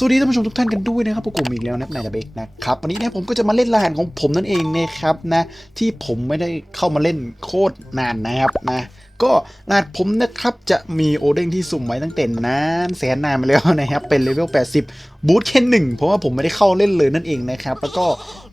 สวัสดีท่านผู้ชมทุกท่านกันด้วยนะครับพวกผมอีกแล้วนะครับนายตะเบกนะครับวันนี้เนี่ยผมก็จะมาเล่นรหัสของผมนั่นเองนะครับนะที่ผมไม่ได้เข้ามาเล่นโคตรนานนะครับนะก็รหัสผมนะครับจะมีโอเด้งที่สุ่มไว้ตั้งแต่นานแสนนานมาแล้วนะครับเป็นเลเวล 80 บูทแค่หนึ่งเพราะว่าผมไม่ได้เข้าเล่นเลยนั่นเองนะครับแล้วก็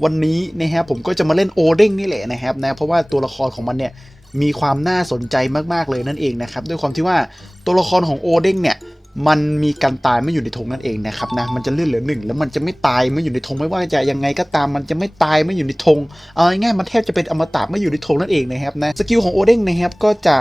วันนี้นะครับผมก็จะมาเล่นโอเด้งนี่แหละนะครับนะเพราะว่าตัวละครของมันเนี่ยมีความน่าสนใจมากๆเลยนั่นเองนะครับด้วยความที่ว่าตัวละครของโอเด้งเนี่ย มันมีการตายไม่อยู่ในธงนั่นเองนะครับนะมันจะเลื่อนเหลือหนึ่งแล้วมันจะไม่ตายไม่อยู่ในธงไม่ว่าจะยังไงก็ตามมันจะไม่ตายไม่อยู่ในธงเอาง่ายๆมันแทบจะเป็นอมตะไม่อยู่ในธงนั่นเองนะครับนะสกิลของโอเด้งนะครับก็จะ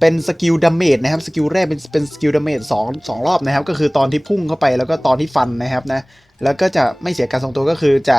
เป็นสกิลดาเมจนะครับสกิลแรกเป็นเป็นสกิลดาเมจสองสองรอบนะครับ ก็คือตอนที่พุ่งเข้าไปแล้วก็ตอนที่ฟันนะครับนะแล้วก็จะไม่เสียการทรงตัวก็คือจะ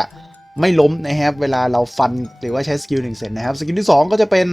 ไม่ล้มนะครับ เวลาเราฟันหรือว่าใช้สกิลหนึ่งเสร็จนะครับ สกิลที่สองก็จะเป็น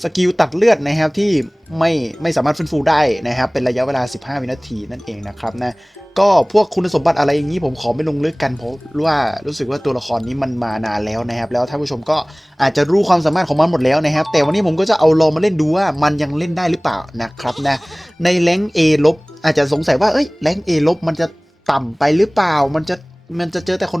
สกิลตัดเลือดนะครับที่ไม่ไม่สามารถฟื้นฟูได้นะครับเป็นระยะเวลา 15 วินาทีนั่นเองนะครับนะก็พวกคุณสมบัติอะไรอย่างนี้ผมขอไม่ลงลึกกันเพราะว่ารู้สึกว่าตัวละครนี้มันมานานแล้วนะครับ แล้วท่านผู้ชมก็อาจจะรู้ความสามารถของมันหมดแล้วนะครับ แต่วันนี้ผมก็จะเอาลองมาเล่นดูว่ามันยังเล่นได้หรือเปล่านะครับนะในแรงเอลบอาจจะสงสัยว่าเอ้ยแรงเอลบมันจะต่ำไปหรือเปล่า มันจะมันจะเจอแต่คน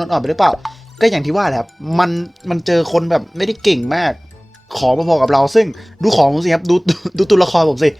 อ่อนๆไปหรือเปล่า ก็อย่างที่ว่าแหละครับมันมันเจอคนแบบไม่ได้เก่งมาก ของพอๆกับเรา ซึ่งดูของผมสิครับ ดูดูตัวละครผมสิ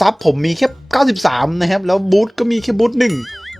ซับผมมีแค่ 93 นะครับ แล้วบูทก็มีแค่บูทหนึ่ง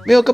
เวลก็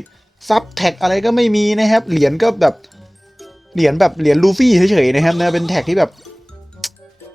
80 ซับแท็กอะไรก็ไม่มีนะครับ เหรียญก็แบบ เหรียญแบบเหรียญลูฟี่เฉยๆนะครับนะเป็นแท็กที่แบบ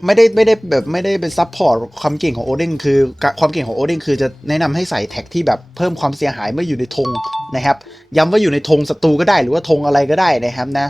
ไม่ได้ไม่ได้แบบไม่ได้เป็นซับพอร์ตความเก่งของโอเด้งคือความเก่งของโอเด้งคือจะแนะนำให้ใส่แท็กที่แบบเพิ่มความเสียหายเมื่ออยู่ในธงนะครับ ย้ำว่าอยู่ในธงศัตรูก็ได้หรือว่าธงอะไรก็ได้นะครับนะ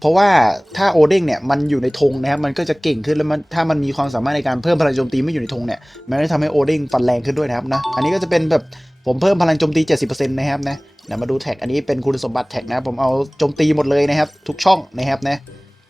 เพราะว่าถ้าโอเด้งเนี่ยมันอยู่ในธงนะครับมันก็จะเก่งขึ้นแล้วมันถ้ามันมีความสามารถในการเพิ่มพลังโจมตีไม่อยู่ในธงเนี่ยมันจะทำให้โอเด้งฟันแรงขึ้นด้วยนะครับนะอันนี้ก็จะเป็นแบบผมเพิ่มพลังโจมตี 70%นะครับนะเดี๋ยวมาดูแท็กอันนี้เป็นคุณสมบัติแท็กนะผมเอาโจมตีหมดเลยนะครับ ทุกช่องนะครับนะ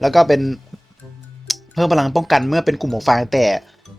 แล้วก็เป็นเพิ่มพลังป้องกันเมื่อเป็นกลุ่มหมวกฟางแต่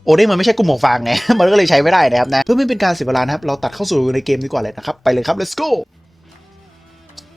โอเด้งมันไม่ใช่กลุ่มหมวกฟางไงมันก็เลยใช้ไม่ได้นะครับนะเพื่อไม่เป็นการเสียเวลานะครับเราตัดเข้าสู่ในเกมดีกว่าเลยนะครับไปเลยครับ let's go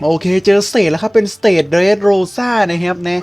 โอเคเจอสเตจแล้วครับ เป็นสเตจเรดโรซ่านะครับนะ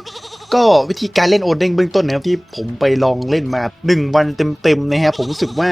ก็วิธีการเล่นโอเด้งเบื้องต้นนะครับที่ผมไปลองเล่นมา 1 วันเต็มๆนะครับผมรู้สึกว่า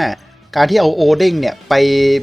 การที่เอาโอเด้งเนี่ยไป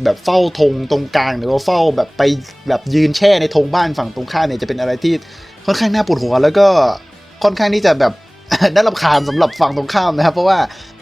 แบบเฝ้าธงตรงกลาง หรือว่าเฝ้าแบบไปแบบยืนแช่ในธงบ้านฝั่งตรงข้ามเนี่ยจะเป็นอะไรที่ค่อนข้างน่าปวดหัว แล้วก็ค่อนข้างที่จะแบบน่ารำคาญสำหรับฝั่งตรงข้ามนะครับ เพราะว่า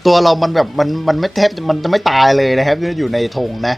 ตัวเรามันแบบมันมันไม่แทบมันจะไม่ตายเลยนะครับอยู่ในธงนะ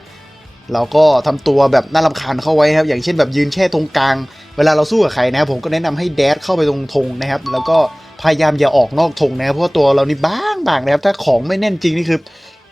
เราก็ทำตัวแบบน่ารำคาญเข้าไว้ครับ อย่างเช่นแบบยืนแช่ตรงกลาง เวลาเราสู้กับใครนะครับผมก็แนะนำให้แดดเข้าไปตรงธงนะครับ แล้วก็พยายามอย่าออกนอกธงนะครับเพราะว่าตัวเรานี่บ้างบางนะครับ ถ้าของไม่แน่นจริงนี่คือ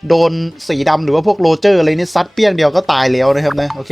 โดนสีดำหรือว่าพวกโรเจอร์อะไรนี่ซัดเปี้ยงเดียวก็ตายแล้วนะครับนะโอเค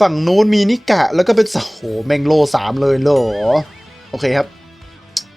ฝั่งนู้นมีนิกะแล้วก็เป็นโอ้โหแมงโลสามเลยเหรอโอเคครับ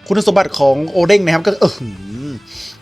คุณสมบัติของโอเด้งนะครับก็เออหือ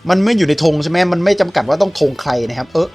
มันไม่อยู่ในธงใช่ไหมมันไม่จำกัดว่าต้องธงใครนะครับ เออ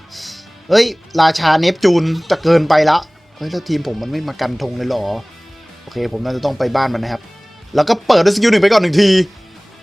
เฮ้ย ราชาเนปจูนจะเกินไปละเฮ้ยแล้วทีมผมมันไม่มากันธงเลยหรอ โอเค ผมน่าจะต้องไปบ้านมันนะครับ แล้วก็เปิดด้วยสกิลหนึ่งไปก่อนหนึ่งที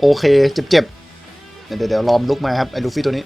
โอเค เจ็บๆ เดี๋ยวเดี๋ยวลอมลุกมาครับไอ้ลูฟี่ตัวนี้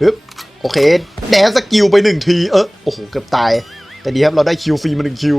ฮึบโอเค แดสสกิลไปหนึ่งที เออโอ้โห เกือบตาย แต่ดีครับเราได้คิวฟรีมาหนึ่งคิว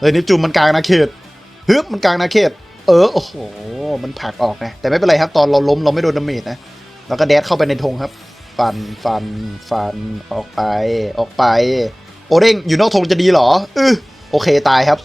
เฮ้ยเนปจูนมันกลางนาเขตฮึบมันกลางนาเขต เออ โอ้โห มันผักออกนะ แต่ไม่เป็นไรครับ ตอนเราล้มเราไม่โดนดาเมจนะ แล้วก็แดดเข้าไปในธงครับ ฟันฟันฟันออกไปออกไป โอเด้งอยู่นอกธงจะดีเหรอเออโอเคตายครับ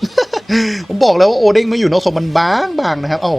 ผมบอกแล้วว่าโอเด้งไม่อยู่นอกธงมันบางบางนะครับ เอ้า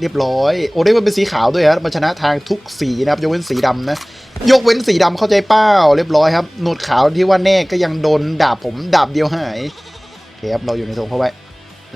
เรียบร้อย โอเด้งมันเป็นสีขาวด้วยครับมันชนะทางทุกสีนะครับยกเว้นสีดำนะ ยกเว้นสีดำเข้าใจเป้าเรียบร้อยครับหนวดขาวที่ว่าแน่ก็ยังโดนดาบผมดาบเดียวหายโอเคครับเราอยู่ในธงเข้าไว้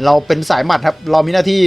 เราเป็นสายหมัดครับ เรามีหน้าที่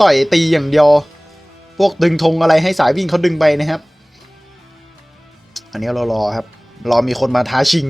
ต่อยตีอย่างเดียว พวกดึงธงอะไรให้สายวิ่งเขาดึงไปนะครับ อันนี้เรารอครับ รอมีคนมาท้าชิง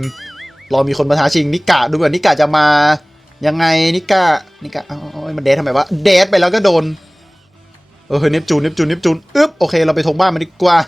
รอมีคนมาท้าชิงนิกะดูเหมือนนิกะจะมา ยังไงนิกะนิกะเอ้าเอามันเดททำไมวะเดทไปแล้วก็โดนเออเนปจูนเนปจูนเนปจูนอึ๊บโอเคเราไปธงบ้านมันดีกว่า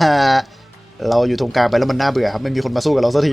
เราอยู่ธงกลางไปแล้วมันน่าเบื่อครับไม่มีคนมาสู้กับเราสักที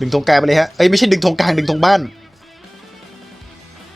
ดึงธงกลางไปเลยฮะเอ้ยไม่ใช่ดึงธงกลางดึงธงบ้าน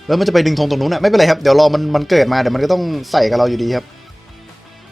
แล้วมันจะไปดึงธงตรงนู้นอะไม่เป็นไรครับเดี๋ยวรอมันมันเกิดมาเดี๋ยวมันก็ต้องใส่กับเราอยู่ดีครับ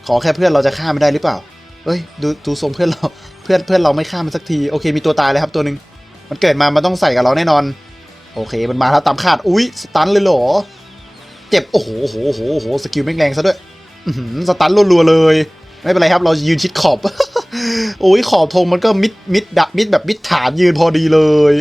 ขอแค่เพื่อนเราจะฆ่าไม่ได้หรือเปล่า เอ้ยดูดูทรงเพื่อนเราเพื่อนเพื่อนเราไม่ฆ่ามันสักทีโอเคมีตัวตายเลยครับตัวหนึ่งมันเกิดมามันต้องใส่กับเราแน่นอน โอเคมันมาแล้วตามคาดอุ้ยสตันเลยเหรอเจ็บโอ้โหโอ้โหโอ้โหโอ้โหสกิลแม่งแรงซะด้วยสตันรัวๆเลย ไม่เป็นไรครับ เรายืนชิดขอบ โอ้ยขอบธงมันก็มิดมิดดักมิดแบบมิดฐานยืนพอดีเลย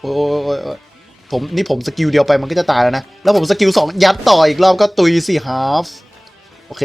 โอ้ยโผมนี่ผมสกิลเดียวไปมันก็จะตายแล้วนะ แล้วผมสกิลสองยัดต่ออีกรอบก็ตุยสี่ฮาร์ฟ อเค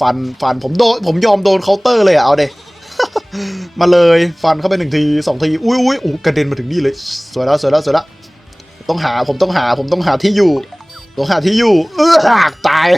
ฟันฟันผมโดนผมยอมโดนเคาน์เตอร์เลยอะเอาเดมาเลยฟันเข้าไปหนึ่งทีสองทีอุ้ยอุ้ยอู้กระเด็นมาถึงนี่เลย สวยแล้วสวยแล้วสวยแล้วต้องหาผมต้องหาผมต้องหาที่อยู่ต้องหาที่อยู่ เออหักตาย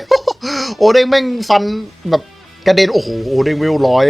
โอเด้งแม่งฟันแบบกระเด็นโอ้โหโอเด้งเวลร้อย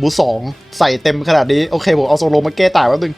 บูสองใส่เต็มขนาดนี้โอเคผมเอาโซโลมาแก้ต่างแป๊บนึง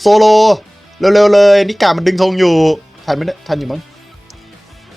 โซโลเร็วๆเลยนิกามันดึงธงอยู่ทันไหมเนี่ยทันอยู่มั้ง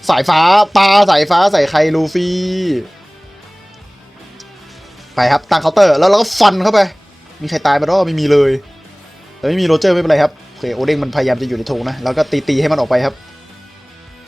สายฟ้าปลาสายฟ้าใส่ใครลูฟี่ ไปครับตั้งเคาน์เตอร์แล้วเราก็ฟันเข้าไป มีใครตายไปแล้วไม่มีเลย แต่ไม่มีโรเจอร์ไม่เป็นไรครับโอเคโอเด้งมันพยายามจะอยู่ในธงนะแล้วก็ตีตีให้มันออกไปครับ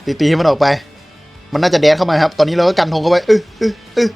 ตีตีให้มันออกไป มันน่าจะแดนเข้ามาครับ ตอนนี้เราก็กันธงเข้าไปเออเออเออ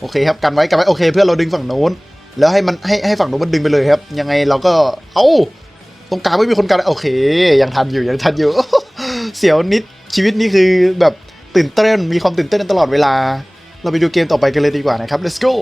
โอเคครับกันไว้กันไว้โอเค เพื่อเราดึงฝั่งโน้น แล้วให้มันให้ให้ฝั่งโน้นมันดึงไปเลยครับ ยังไงเราก็เอ้าตรงกลางไม่มีคนกันโอเค ยังทันอยู่ยังทันอยู่ เสียวนิด ชีวิตนี่คือแบบตื่นเต้นมีความตื่นเต้นตลอดเวลา เราไปดูเกมต่อไปกันเลยดีกว่านะครับ let's go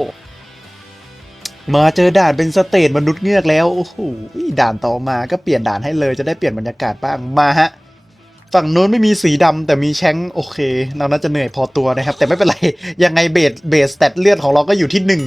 มาเจอด่านเป็นสเตจมนุษย์เงือกแล้ว โอ้โหด่านต่อมาก็เปลี่ยนด่านให้เลยจะได้เปลี่ยนบรรยากาศบ้างมาฮะ ฝั่งนู้นไม่มีสีดำแต่มีแชงโอเคเราน่าจะเหนื่อยพอตัวนะครับ แต่ไม่เป็นไร ยังไงเบสเบสแตทเลือดของเราก็อยู่ที่หนึ่ง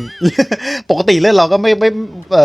ปกติเลือดเราก็ไม่ไม่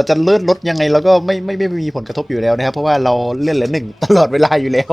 จะเลือดลดยังไงเราก็ไม่ไม่ไม่ไม่มีผลกระทบอยู่แล้วนะครับ เพราะว่าเราเลือดเหลือหนึ่งตลอดเวลาอยู่แล้ว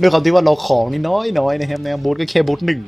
ด้วยความที่ว่าเราของนี่น้อยน้อยนะครับนะบูทก็แค่บูทหนึ่ง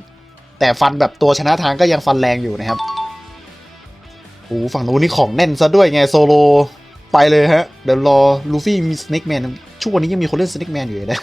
แต่ฟันแบบตัวชนะทางก็ยังฟันแรงอยู่นะครับโอ้ฝั่งนู้นนี่ของแน่นซะด้วยไงโซโล ไปเลยฮะเดี๋ยวรอลูฟี่มีสเน็กแมนช่วงวันนี้ยังมีคนเล่นสเน็กแมนอยู่เลยนะ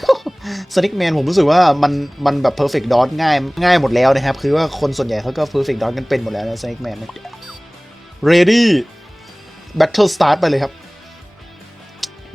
สเน็กแมนผมรู้สึกว่ามันมันแบบเพอร์เฟกต์ดอทง่ายง่ายหมดแล้วนะครับ คือว่าคนส่วนใหญ่เขาก็เพอร์เฟกต์ดอทกันเป็นหมดแล้วนะสเน็กแมน ready battle start ไปเลยครับ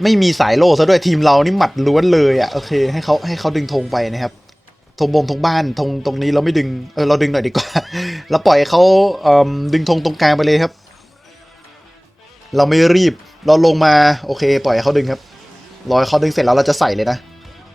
ไม่มีสายโล่ซะด้วยทีมเรานี่หมัดล้วนเลยอะโอเค ให้เขาให้เขาดึงธงไปนะครับธงบงธงบ้านธงตรงนี้เราไม่ดึงเออเราดึงหน่อยดีกว่าเราปล่อยเขาเอ่มดึงธงตรงกลางไปเลยครับ เราไม่รีบ เราลงมาโอเค ปล่อยให้เขาดึงครับ รอให้เขาดึงเสร็จแล้วเราจะใส่เลยนะ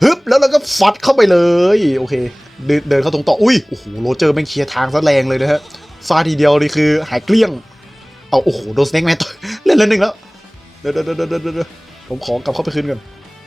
ฮึบแล้วเราก็ฟัดเข้าไปเลย โอเค เดินเดินเข้าตรงต่ออุ้ยโอ้โหโรเจอร์แม่งเคลียร์ทางซะแรงเลยนะฮะฟาทีเดียวนี่คือหายเกลี้ยง เอาโอ้โหโดนสเน็กแมนต่อยเล่นเล่นหนึ่งแล้วเดี๋ยวเดี๋ยวเดี๋ยวเดี๋ยวเดี๋ยวผมขอกลับเข้าไปคืนก่อน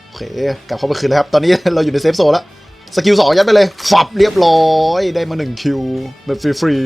โอเคกลับเข้าไปคืนแล้วครับ ตอนนี้เราอยู่ในเซฟโซนแล้วสกิลสองยัดไปเลยฝับเรียบร้อยได้มาหนึ่งคิวแบบฟรี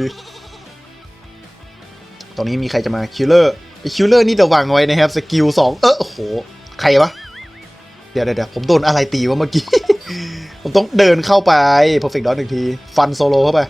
ๆตอนนี้มีใครจะมาคิลเลอร์ คิลเลอร์นี่ระวังไว้นะครับ สกิลสองเออโห ใครวะ เดี๋ยวเดี๋ยวผมโดนอะไรตีวะเมื่อกี้ ผมต้องเดินเข้าไป perfect dot หนึ่งที ฟันโซโลเข้าไป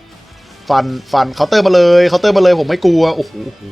ฟัน ฟันเคาน์เตอร์มาเลยเคาน์เตอร์มาเลยผมไม่กลัว โอ้โหโอ้โห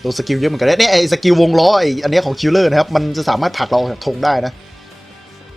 โดนสกิลเยอะเหมือนกันเนี่ยไอสกิลวงล้อไออันเนี้ยของคิลเลอร์นะครับ มันจะสามารถผลักเราออกจากธงได้นะ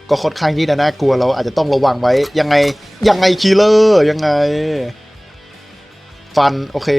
ก็ค่อนข้างที่จะน่ากลัวเราอาจจะต้องระวังไว้ ยังไงยังไงคิลเลอร์ยังไง ฟัน โอเค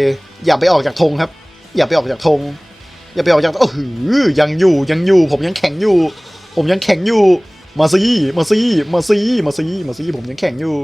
อย่าไปออกจากธงครับ อย่าไปออกจากธง อย่าไปออกจากโอ้โหยังอยู่ยังอยู่ ผมยังแข็งอยู่ ผมยังแข็งอยู่ มาซีมาซีมาซีมาซีมาซีผมยังแข็งอยู่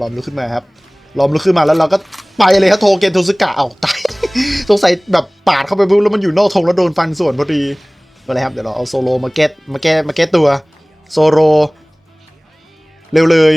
ลอมลุกขึ้นมาครับลอมลุกขึ้นมาแล้วเราก็ไปเลยครับโทเกนโทซึกะเอาตายสงสัยแบบปาดเข้าไปปุ๊บแล้วมันอยู่นอกธงแล้วโดนฟันส่วนพอดีมาเลยครับเดี๋ยวเราเอาโซโลมาเก็ตมาแก้มาแก้ตัวโซโลเร็วเลย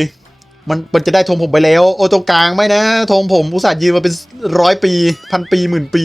มันมันจะได้ธงผมไปแล้ว โอ้ตรงกลางไม่นะธงผมอุตส่าห์ยืนมาเป็นร้อยปีพันปีหมื่นปี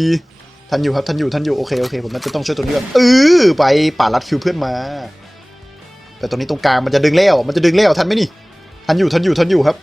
ทันอยู่ครับทันอยู่ทันอยู่โอเคโอเคผมน่าจะต้องช่วยตรงนี้ก่อนเออไปป่าดรัดคิวเพื่อนมา แต่ตรงนี้ตรงกลางมันจะดึงแล้วมันจะดึงแล้วทันไหมนี่ ทันอยู่ทันอยู่ทันอยู่ครับ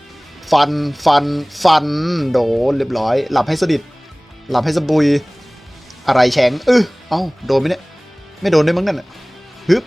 ฟันฟันฟันโดนเรียบร้อย หลับให้สดิดหลับให้สบุย อะไรแฉงเออเอ้าโดนไหมเนี่ยไม่โดนด้วยมั้งนั่นน่ะฮึบ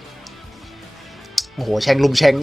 โอ้โหแฉงลุมแฉง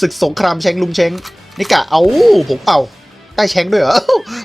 ศึกสงครามแฉงลุมแฉงนิกะเอาผมเอาได้แฉงด้วยเหรอ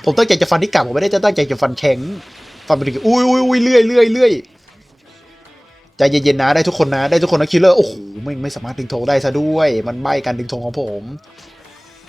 ผมตั้งใจจะฟันนิกะผมไม่ได้จะตั้งใจจะฟันแฉง ฟันไปถึงอุ้ยอุ้ยอุ้ยเลื่อยเลื่อยเลื่อยใจเย็นๆนะได้ทุกคนนะได้ทุกคนนะคิลเลอร์โอ้โหไม่ไม่สามารถดึงธงได้ซะด้วย มันใบการดึงธงของผม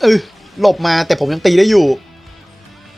เออหลบมาแต่ผมยังตีได้อยู่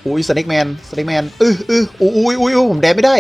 อุ้ยสเน็กแมนสเน็กแมนเออเอออุ้ยอุ้ยอุ้ยอุ้ยผมแดนไม่ได้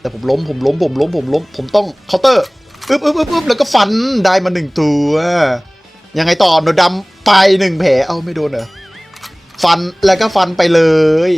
แต่ผมล้มผมล้มผมล้มผมล้ม ผมต้องเคาน์เตอร์อึ๊บอึ๊บอึ๊บอึ๊บแล้วก็ฟันได้มาหนึ่งตัวยังไงต่อโดนดำไปหนึ่งแผลเอ้าไม่โดนเหรอฟันแล้วก็ฟันไปเลย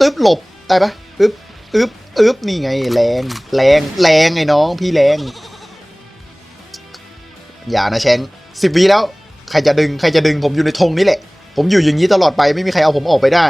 อึ๊บหลบได้ปะ อึ๊บอึ๊บอึ๊บนี่ไงแรงแรงแรงไงน้องพี่แรง อย่านะแชงสิบวิแล้ว ใครจะดึงใครจะดึงผมอยู่ในธงนี่แหละ ผมอยู่อย่างนี้ตลอดไปไม่มีใครเอาผมออกไปได้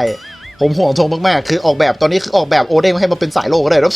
ผมห่วงธงมากๆ คือออกแบบตอนนี้คือออกแบบโอเด้งให้มันเป็นสายโลก็ได้แล้ว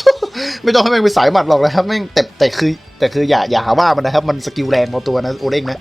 ไม่ต้องให้มันเป็นสายหมัดหรอกนะครับแม่งแต่แต่คือ แต่คืออย่าอย่าหาว่ามันนะครับ มันสกิลแรงพอตัวนะโอเด้งนะ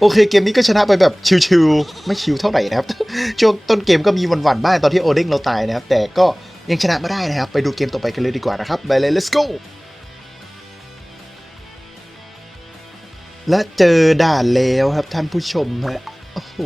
โอเคเกมนี้ก็ชนะไปแบบชิวๆไม่ชิวเท่าไหร่นะครับช่วงต้นเกมก็มีหวั่นๆบ้างตอนที่โอเด้งเราตายนะครับ แต่ก็ ยังชนะไม่ได้นะครับ ไปดูเกมต่อไปกันเลยดีกว่านะครับไปเลย let's go และเจอด่านแล้วครับท่านผู้ชมฮะโอ้โห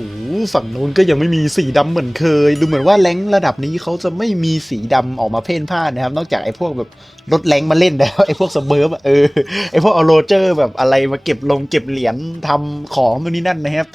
ฝั่งนู้นก็ยังไม่มีสีดำเหมือนเคย ดูเหมือนว่าแรงระดับนี้เขาจะไม่มีสีดำออกมาเพ่นพ่านนะครับ นอกจากไอ้พวกแบบรถแรงมาเล่นแล้วไอ้พวกสเบิร์ฟเออไอ้พวกเอาโรเจอร์แบบอะไรมาเก็บลงเก็บเหรียญทำของนู่นนี่นั่นนะครับ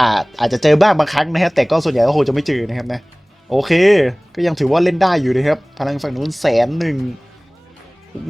อาจอาจจะเจอบ้างบางครั้งนะครับแต่ก็ส่วนใหญ่ก็คงจะไม่เจอนะครับนะ โอเค ก็ยังถือว่าเล่นได้อยู่นะครับ พลังฝั่งนู้นแสนหนึ่ง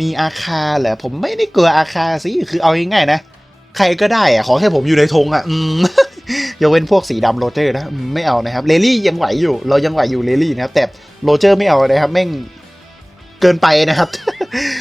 มีอาคาเหรอผมไม่ได้กลัวอาคาสิ คือเอาง่ายๆนะ ใครก็ได้อะขอแค่ผมอยู่ในธงอะอืมยกเว้นพวกสีดำโรเจอร์นะไม่เอานะครับ เลลี่ยังไหวอยู่ เรายังไหวอยู่เลลี่นะครับ แต่โรเจอร์ไม่เอานะครับ แม่งเกินไปนะครับ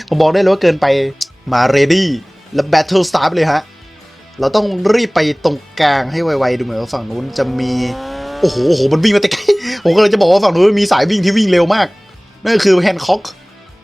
ผมบอกได้เลยว่าเกินไป มาเรดี้แล้วแบทเทิลสตาร์ทเลยฮะ เราต้องรีบไปตรงกลางให้ไวๆ ดูเหมือนว่าฝั่งนู้นจะมี โอ้โหโอ้โหมันวิ่งมาแต่ไกลผมก็เลยจะบอกว่าฝั่งนู้นมีสายวิ่งที่วิ่งเร็วมาก นั่นคือแฮนค็อก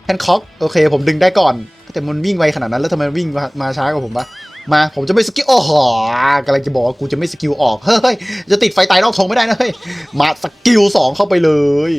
แฮนค็อกโอเค ผมดึงได้ก่อน แต่มันวิ่งไวขนาดนั้นแล้วทำไมวิ่งมามาช้ากว่าผมปะมาผมจะไม่สกิลโอ้โหกำลังจะบอกว่ากูจะไม่สกิลออก เฮ้ย จะติดไฟตายนอกธงไม่ได้นะเฮ้ย มาสกิลสองเข้าไปเลย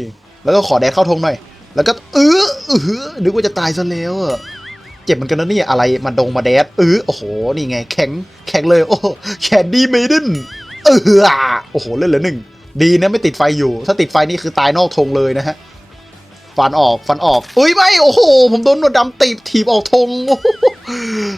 แล้วก็ขอแดดเข้าธงหน่อย แล้วก็เออเออนึกว่าจะตายซะแล้วอะเจ็บเหมือนกันนะนี่อะไรมาดงมาแดดเออโอ้โห นี่ไงแข็งแข็งเลย โอ้แคนดี้เมดินเออโอ้โหเล่นเหลือหนึ่ง ดีนะไม่ติดไฟอยู่ ถ้าติดไฟนี่คือตายนอกธงเลยนะฮะ ฟันออก ฟันออกเอ้ยไม่ โอ้โห ผมโดนหนวดดำตีบถีบออกธง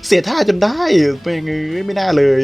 เสียท่าจนได้เป็นไงไม่น่าเลย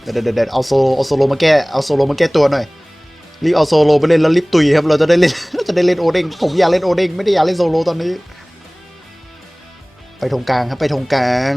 เดี๋ยวเดี๋ยวเดี๋ยวเอาโซเอาโซโลมาแก้ เอาโซโลมาแก้ตัวหน่อย รีบเอาโซโลไปเล่นแล้วรีบตุยครับ เราจะได้เล่นจะได้เล่นโอเด้ง ผมอยากเล่นโอเด้งไม่ได้อยากเล่นโซโลตอนนี้ ไปธงกลางครับ ไปธงกลาง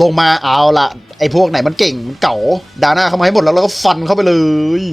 ลงมาเอาละไอ้พวกไหนมันเก่งมันเก่าดาหน้าเข้ามาให้หมดแล้วเราก็ฟันเข้าไปเลย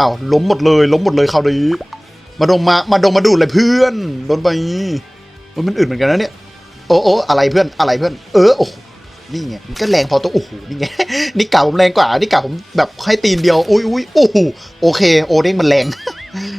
อ้าวล้มหมดเลย ล้มหมดเลยคราวนี้มาดงมามาดงมาดูดเลยเพื่อนโดนไปมันมันอื่นเหมือนกันนะเนี่ยโอ้โอ้อะไรเพื่อนอะไรเพื่อน เออโอ้นี่ไงมันก็แรงพอตัวโอ้โหนี่ไงนี่กาผมแรงกว่านี่กาผมแบบให้ตีนเดียวอุ้ยอุ้ยโอ้โหโอเค โอเด้งมันแรง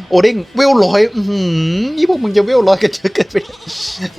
โอเด้งเวลร้อยอือหือนี่พวกมึงจะเวลร้อยกันเยอะเกินไป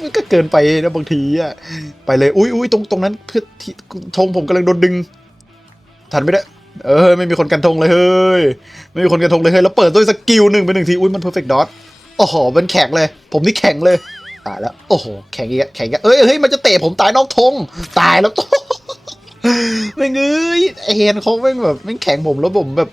มันก็เกินไปนะบางทีอะไปเลยอุ้ยอุ้ยตรงตรงนั้นเพื่อที่ธงผมกำลังโดนดึง ทันไม่ได้ เออไม่มีคนกันธงเลยเฮ้ย ไม่มีคนกันธงเลยเฮ้ยแล้วเปิดด้วยสกิลหนึ่งไปหนึ่งทีอุ้ยมันเพอร์เฟกต์ดอทโอ้โหมันแข็งเลย ผมนี่แข็งเลยตายแล้วโอ้โหแข็งอีกแล้วแข็งอีกเอ้ยเฮ้ยมันจะเตะผมตายนอกธงตายแล้วไม่งเอ้ยไอเฮนเขาแม่งแบบแม่งแข็งผมแล้วผมแบบ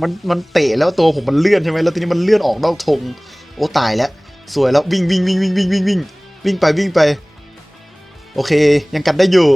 มันมันเตะแล้วตัวผมมันเลื่อนใช่ไหมแล้วทีนี้มันเลื่อนออกนอกธงโอ้ตายแล้ว สวยแล้ววิ่งวิ่งวิ่งวิ่งวิ่งวิ่งวิ่งวิ่งไปวิ่งไป โอเค ยังกันได้อยู่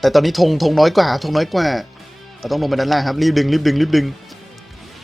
แต่ตอนนี้ธงธงน้อยกว่าธงน้อยกว่าเราต้องลงไปด้านล่างครับรีบดึงรีบดึงรีบดึง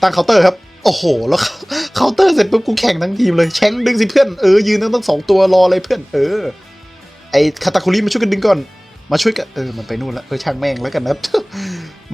ตั้งเคาน์เตอร์ครับ โอ้โห แล้วเคาน์เตอร์เสร็จปุ๊บกูแข่งทั้งทีมเลยแชงดึงสิเพื่อนเออยืนตั้งตั้งสองตัวรอเลยเพื่อนเออไอคาตาคุริมาช่วยกันดึงก่อนมาช่วยกันเออมันไปนู่นล้วเออช่างแม่งแล้วกันนะ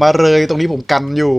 มาเลยตรงนี้ผมกันอยู่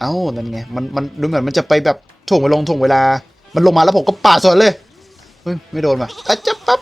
เอ้านั่นไงมันมันดูเหมือนมันจะไปแบบถ่วงเวลงถ่วงเวลา มันลงมาแล้วผมก็ปาดสวนเลยเฮ้ยไม่โดนมาอะจับปั๊บ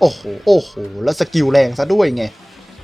โอ้โหโอ้โหแล้วสกิลแรงซะด้วยไง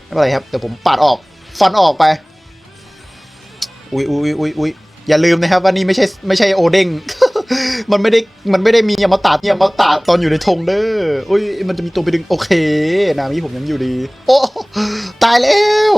ไม่เป็นไรครับเดี๋ยวผมปาดออกฟันออกไปอุ้ยอุ้ยอุ้ยอุ้ย อย่าลืมนะครับว่านี่ไม่ใช่ไม่ใช่โอเด้ง มันไม่ได้มันไม่ได้มียามาตาเนี่ยมาตาตอนอยู่ในธงเด้ออุ้ยมันจะมีตัวไปดึงโอเค นามิผมยังอยู่ดี โอ้ตายแล้ว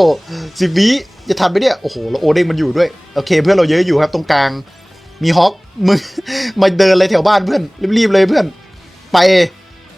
สิบวิจะทันไปเนี่ยโอ้โหแล้วโอเด้งมันอยู่ด้วยโอเค เพื่อนเราเยอะอยู่ครับตรงกลาง มีฮอกมึงมาเดินเลยแถวบ้านเพื่อนรีบๆเลยเพื่อน ไป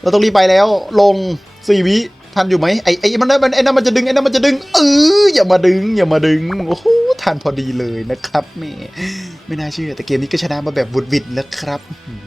เราต้องรีบไปแล้ว ลงสี่วิทันอยู่ไหมไอ้ไอ้มันนั่นมันไอ้นั่นมันจะดึงไอ้นั่นมันจะดึงเอออย่ามาดึง อย่ามาดึงโอ้โห ทันพอดีเลยนะครับแม่ไม่น่าเชื่อ แต่เกมนี้ก็ชนะมาแบบบุดวิดนะครับ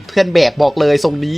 เพื่อนแบกบอกเลยทรงนี้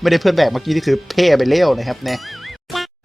ไม่ได้เพื่อนแบกเมื่อกี้นี่คือเพ่ไปเลี้ยวนะครับแน่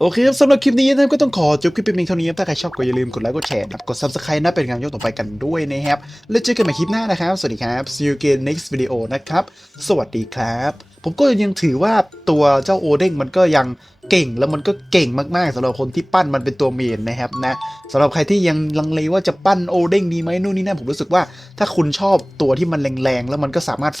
โอเคครับสำหรับคลิปนี้นะครับก็ต้องขอจบคลิปเป็นเพียงเท่านี้ถ้าใครชอบก็อย่าลืมกดไลค์กดแชร์ครับกด subscribe นะเป็นกำลังใจต่อไปกันด้วยนะครับแล้วเจอกันใหม่คลิปหน้านะครับ สวัสดีครับ see you again next video นะครับ สวัสดีครับ ผมก็ยังถือว่าตัวเจ้าโอเด้งมันก็ยังเก่งแล้วมันก็เก่งมากๆสำหรับคนที่ปั้นมันเป็นตัวเมนนะครับนะสำหรับใครที่ยังลังเลว่าจะปั้นโอเด้งดีไหมนู่นนี่นั่นผมรู้สึกว่าถ้าคุณชอบตัวที่มันแรงๆแล้วมันก็สามารถเ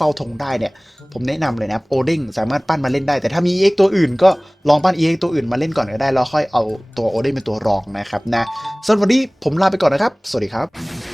ฝ้าธงได้เนี่ยผมแนะนำเลยนะครับโอเด้งสามารถปั้นมาเล่นได้ แต่ถ้ามี EX ตัวอื่นก็ลองปั้น EX ตัวอื่นมาเล่นก่อนก็ได้แล้วค่อยเอาตัวโอเด้งเป็นตัวรองนะครับนะสำหรับวันนี้ผมลาไปก่อนนะครับ สวัสดีครับ